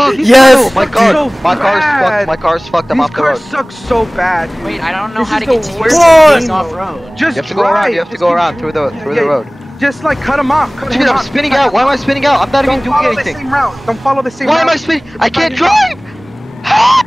fucked. Yes! Oh my car! so my car's bad. fucked. My car's fucked. I'm These off the cars road. suck so bad. dude. Wait, I don't know This how is to get to worst your game off road. Just You have to go drive. around. You have to Just go around through the through the road. Just like cut him off. Cut Dude, him I'm off. spinning out. Why am I spinning out? I'm not Don't even doing follow the anything. same route. Don't follow the same Why route. am I spinning? I can't drive.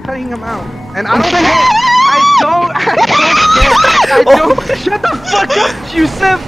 Cutting him out. And I don't care. I don't. I don't care. I oh don't. Shut the fuck up, Yusuf.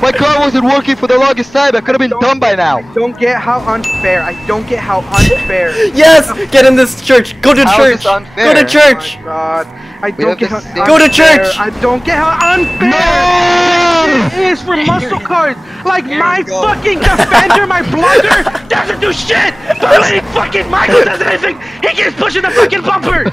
My car wasn't working for the longest time. I could have been done by now. I don't get how unfair. I don't get how unfair. Yes! Get in this church! Go to How church! is this unfair? Go to Oh church! Oh my god. I We don't get how same- Go to church! I don't get how unfair No! it is for muscle cars. Like Aaron, my fucking defender, my blogger, doesn't do shit. But when fucking Michael does anything, he keeps pushing the fucking bumper.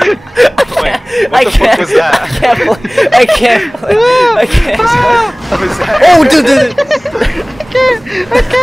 Wait, what I the can't, fuck was that? I can't believe, I can't believe, I can't. Ah! What was that? Oh, dude, dude,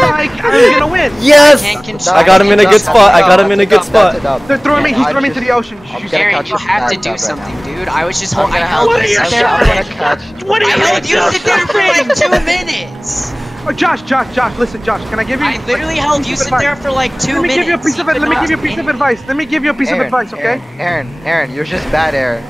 like I'm gonna win. yes! Can't I got him in a good spot, I got him in a good that's enough, that's spot. enough. They're throwing me. He's throwing me into the ocean. I'm You- Aaron, you have to do something, dude. I was just I'm holding. I gonna held What are you you sit saying? there I'm gonna catch. What are I you held you sit there for like two minutes. Oh, Josh, Josh, Josh, listen, Josh. Can I give you? I literally held you sit there for like two minutes. Let me minutes. give you a piece of could let me give you a piece do of advice. Let me give you a piece of advice, okay? Aaron, Aaron, Aaron, you're just bad, Aaron.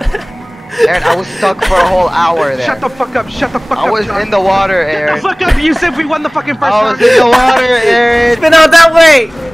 Aaron, I was stuck for a whole hour there. Shut the fuck up. Shut the fuck I up. I was Josh. in the water, Aaron. Shut the Aaron. fuck up. You said we won the fucking first I was in the water, Aaron. Spin out that way!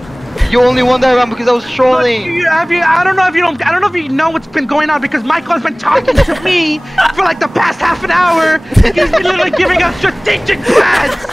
You only won that round because I was trolling. you, have you, I don't know if you don't. I don't know if you know what's been going on because Michael has been talking to me for like the past half an hour. He's been literally giving us strategic plans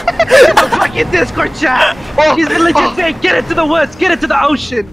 in the fucking Discord chat. Oh, He's been legit oh. saying, "Get into the woods, get into the ocean."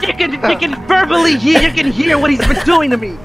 You can, you can verbally hear, you can hear what he's been doing to me.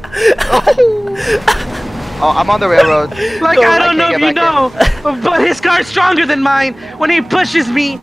Oh, oh I'm on the railroad. Like No, I I don't know if you know, but his car's stronger than mine. When he pushes me,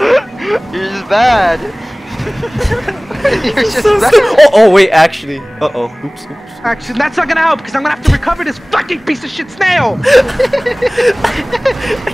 You're bad. You're just So Oh, oh, wait, actually. Uh oh. Oops, oops. actually, that's not gonna help because I'm gonna have to recover this fucking piece of shit snail.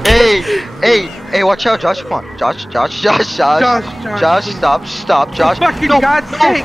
Hey, hey, hey, watch out, Josh. Come on. Josh, Josh, Josh, Josh. Josh, Josh, Josh, stop, stop, Josh. fucking no, God's no. sake!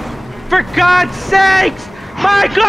For God's sakes! Michael!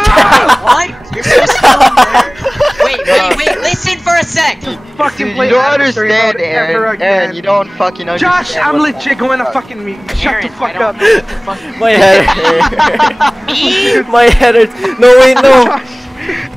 What? You're supposed to go there. Wait, wait, wait. Listen for a sec. fucking play you don't understand, mode Aaron. Aaron, you don't fucking understand. Josh, I'm what's legit going going to fucking meet. Shut Aaron, the fuck up. know what the fuck- My head hurts. My head hurts. No, wait, no.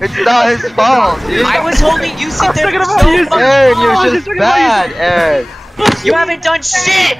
It's not his fault, dude. I was holding you sit there for so you. fucking Aaron, Oh, you're I'm just bad, Aaron. You haven't done shit.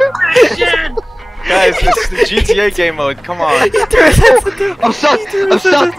Guys, this is the GTA game mode. Come on. I'm stuck. I'm stuck.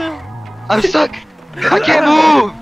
I'm stuck. I can't move.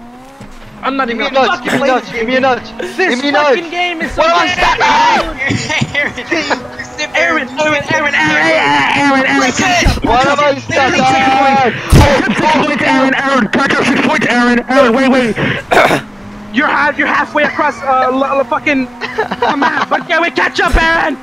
I'm not Give a even gonna nudge. Give fucking me a play nudge. Give me a nudge. This Give me a nudge. fucking game is so What am I stuck? Aaron, you sit there Aaron, Aaron, Aaron, Aaron, Aaron, Aaron, Listen. What am I stuck on? Aaron, Aaron, catch up six points, Aaron, Aaron, wait, wait. You're half, you're halfway across, uh, l- l- fucking, the map. Okay, wait, catch up, Aaron.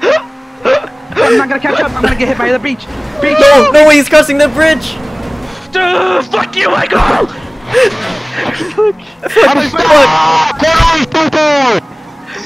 I'm not gonna catch up. I'm gonna get hit by the beach. Beach. No, no way, he's crossing the bridge. Dude, fuck you, Michael. I'm stuck.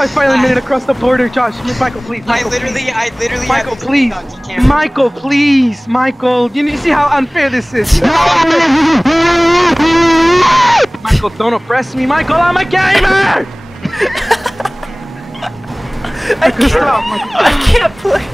I finally made it across the border, Josh. Michael, please. I Michael, literally, I literally. Michael, please. talk, you can't- Michael, please. Michael, you need to see how unfair this is. Michael, don't oppress me. Michael, I'm a gamer. Michael, stop. Michael. I can't play.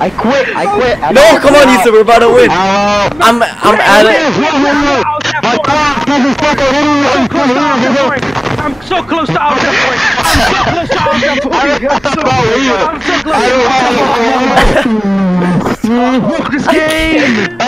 I quit. I quit. I'm No, come on, Yusuf, we're about to win. I'm, I'm at it. I'm so close to out that point. I'm so close to out that point. I'm so, I'm so close. Fuck this game.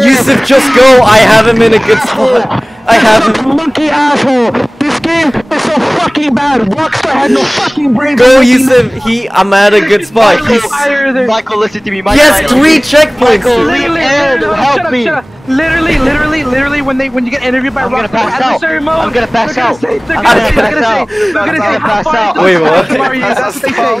Yusuf, just go. I have him in a good spot. I have him. Monkey asshole. This game is so fucking bad. Rockstar had no fucking brains. Go, Yusuf. He, I'm at a good spot. He's. Higher than. Michael, listen to me. Michael, Yes, Michael. three checkpoints. Literally, Aaron, literally, help shut up, me. shut up. Literally, literally, literally, when they when you get interviewed by I'm gonna Rockstar pass out. mode, I'm gonna pass they're gonna out. I'm gonna gonna say, they're pass gonna out. say, they're I'm gonna gonna say, how pass far out. Wait, what? fucking Mario? That's what they say.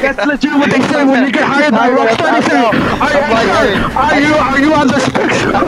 That's legit what they say when you get hired by Rockstar. They say, out. are I'm like you, it. are you, are you on the spectrum?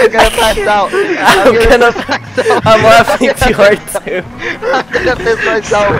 I'm gonna pass out. I'm gonna. pass out. I'm laughing too hard too. I'm gonna piss myself.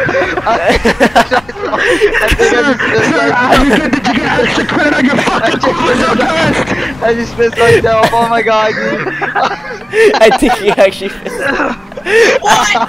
I think I just pissed myself. Did you get extra credit on your I just pissed myself. I just pissed myself. Oh my god, dude. I think he actually. What?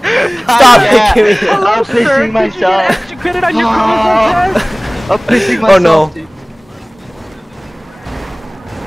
Stop yeah. making me. I'm pissing myself. extra credit on your Oh. test? I'm pissing Oh, no. dude.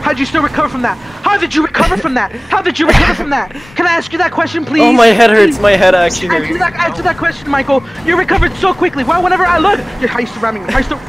How'd you still recover from that? How did you recover from that? How did you recover from that? Can I ask you that question, please? Oh, my head hurts. Please. My head actually Answer that, answer that question, Michael. You recovered so quickly. Why, whenever I look, you're how you still ramming me? How you still?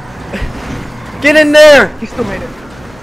Get in there. He still made it.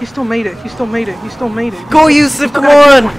He still made it. He still made it. He still made it. Go, Yusuf. Come on.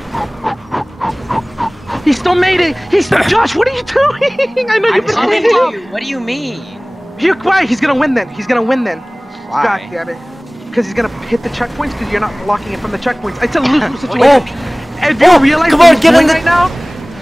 He still made it. He's still. Josh, what are you doing? I know I'm you've been coming holding to you. What do you mean? You why? He's gonna win then. He's gonna win then. Why? God damn it. Because he's gonna hit the checkpoints because you're not blocking it from the checkpoints. It's a lose-lose situation. Oh. And do Oh, realize come on, he's get in doing the- right now?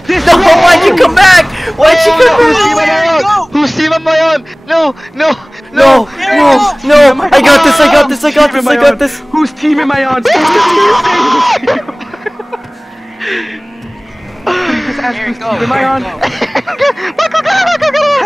This No, is why'd you come back? Why'd you Oh, come no, who's back? team am I? Who's team am I on? No, no, No, no. no, no. I got this. I got this. I got this. I I got this. Who's team am I on? Just ask Aaron, whose go. team am I on? Aaron, go.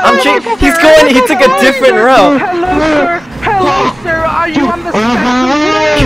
I'm cha- He's going. He took a different route. Hello, sir. Hello, sir. Are you on the special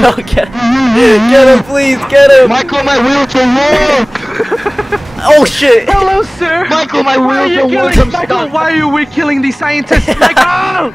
Go get him. Get him, please. Get him. Michael, my wheels are warm. Oh shit. Hello, sir. Michael, my Why are wheels you are killing? I'm Michael, stuck. why are we killing these scientists? Michael! Oh,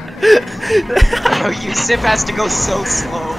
Bro, Yusuf has to go so slow.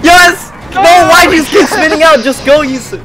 Yes. No. Why'd you keep spinning out? Just go, Yusuf.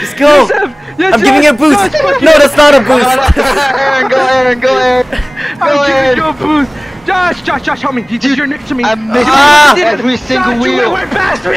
Just go. Yusuf, Yusuf, I'm giving you a boost. Josh, fuck No, that's not a boost. Aaron, go, Aaron, go, Aaron. Go, I'm giving Aaron. you a boost. Josh, Josh, Josh, help me. You did your next to me. I missed Ah. every single Josh, wheel. You went past me.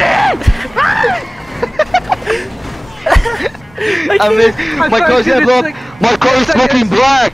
I missed. I My car's you gonna blow up. like- My car is Second. smoking black.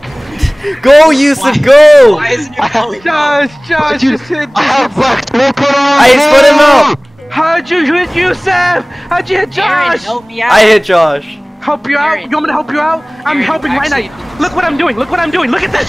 Go, Yusuf. Go. Why isn't your going Josh, Josh, Dude, just hit. I have black smoke on. I split him out. How'd you hit Yusuf? How'd you hit Aaron, Josh? help me out. I hit Josh. Help you out? You want me to help you out? I'm helping right now. Look what I'm doing. Look what I'm doing. Look at this.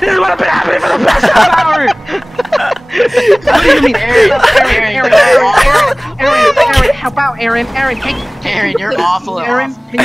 this is what I've been happening for the past half hour. what do you mean, Aaron? Aaron, Aaron, Aaron, Aaron, Aaron, Aaron, help out, Aaron, Aaron, hey, Aaron, you're awful. Aaron, can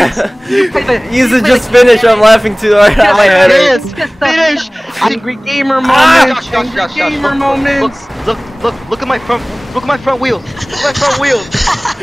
you, you play the, just finished. I'm laughing too hard. My head hurts. Yes, Just the finish. angry gamer Ah, moments, Josh, Josh, angry Josh, Josh, gamer look, moments. Look, look, look, look at my front. Look at my front wheels. Look at my front wheels.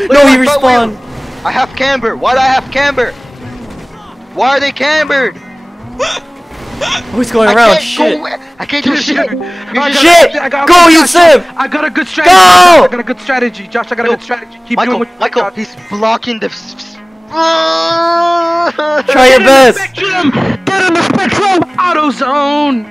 No, he my respawned. I have camber. Why do I have camber? Why are they cambered? He's going I around. Shit. Go, I can't do shit. I You Shit! I got- Go, Josh, Yusuf! I got a good strategy. Go! I got a good strategy. Josh, I got a good strategy. Keep Michael, doing what you Michael, got. he's blocking the. Try your best. Spectrum! Get in the spectrum! AutoZone!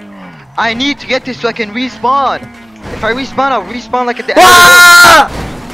I need to get this so I can respawn. If I respawn, I'll respawn like at the Ah!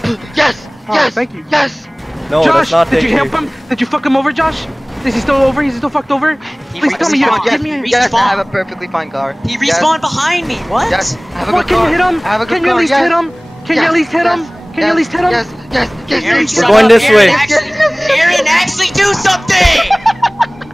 end. Yes! Oh, Yes! thank you. Yes! No, Josh, that's not did you thank help him? Did you fuck him over, Josh? Is he still over? Is he still fucked over? He Please tell me you respawned. give me a... yes, I have a perfectly fine car. He Yes, respawned behind me. What? Yes, have a What, good can car. you hit him? Have a good Can you at least yes. hit him? Can you at least hit yes, him? Can yes, you at least hit him? Yes, yes, yes, Aaron, yes, shut yes. going up. this Aaron, way. Actually, Aaron, actually do something.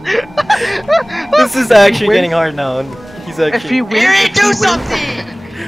This is actually getting hard now. He's If actually. he wins, Aaron, if he do wins- something.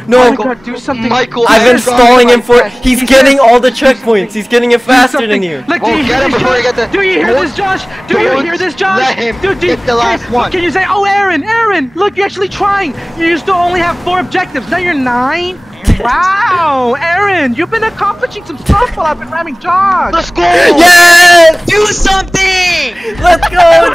No, my God, do something. Michael, I've been stalling him for. trying. He's He getting said- all the checkpoints. He's getting it faster than you. Look, do you get hear this, Josh? Do you hear this, Josh? Do you hear this, Josh? let him Dude, do get the can- last one. Can you say, oh, Aaron, Aaron, look, you're actually trying. You used to only have four objectives. Now you're nine. Wow, Aaron, you've been accomplishing some stuff while I've been ramming Josh. Let's go! Yes! Do something. Let's go,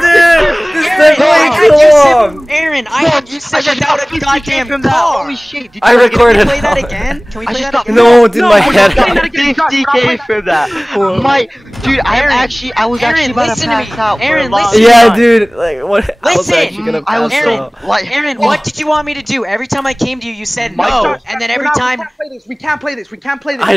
dude! This Aaron, took I way had too Yusuf- long. Aaron, I Fuck, had Yusuf I just without got a 50k goddamn from that. car. Holy shit! Did I you get recorded Can we play that again? Can we play that again? No, dude, No, my head. not playing that again. Josh, we're not playing 50k that. for that. My dude, I'm Aaron, actually, I was actually Aaron, about to listen to me. out for Aaron, a listen. Yeah, time. dude. Like what? Listen, I was Listen. actually gonna I was pass Aaron, out. like, Aaron, what did you want me to do? Every time I came to you, you said My no, God. and then every time. we can't play this. We can't play this. We can't play this. I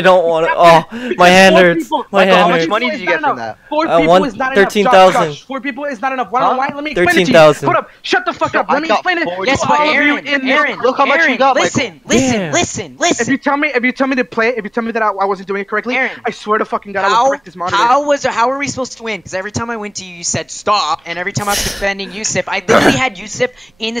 don't want to. Oh, can't play this my because hand hurts. people- My Michael, hand how much money did you get from that? Four Uh, people one- is not enough. Josh, 13,000. Josh, Four people is not enough. Why, Huh? why, let me explain it to you. 13,000. Hold up. Shut the fuck up. Let me explain it. Yes, to but you Aaron, Aaron, Look how much you Aaron, got, Michael. listen, listen, Damn. listen, If you tell me, if you tell me to play it, if you tell me that I, I wasn't doing it correctly, I swear to fucking God, I will How, break this monitor. How was how are we supposed to win? Because every time I went to you, you said stop, and every time I was defending Yusuf, I literally had Yusuf in the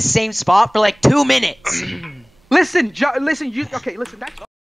same spot for like two minutes. Listen, listen, you okay? Listen, that's.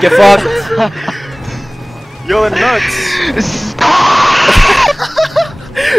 Get fucked. You're nuts.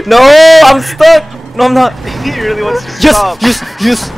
No, I'm stuck. No, I'm not. he really wants to Yes, stop. yes, yes.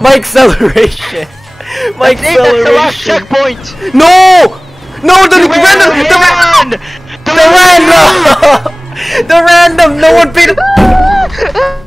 My acceleration. My That's the last acceleration. checkpoint! No! No, the, random! The, ra- the random! the random! No one paid.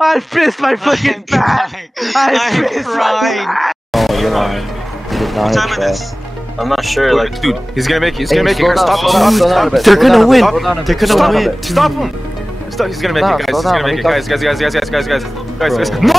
I pissed my fucking I'm pants. crying. I I'm my crying. pants. Oh, you're lying. You did not What time is this? I'm not sure, like, dude, he's gonna make it. He's gonna make it. Guys, down, Stop, slow down, stop, slow down a stop. They're gonna win. slow They're gonna slow down a win. bit. Stop him! Stop, he's gonna make Slow it, guys. He's gonna make it, guys, guys, guys, guys, guys, guys, guys, guys, guys. No!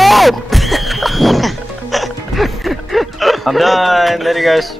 I'm done. Later, guys.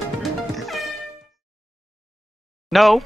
No.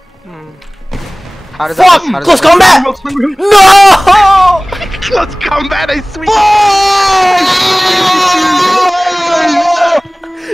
How does that Fuck! how does Close that- combat! No! close combat, I swing!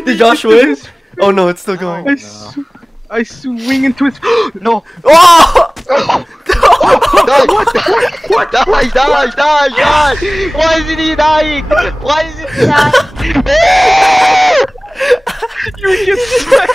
Did Josh win? Oh no, it's still going. I, no. I swing into his- No! Oh! oh! What the fuck? What? Die, die, die, die! Why is he dying? Why is he dying? you just- like,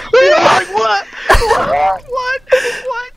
what? What? What? What?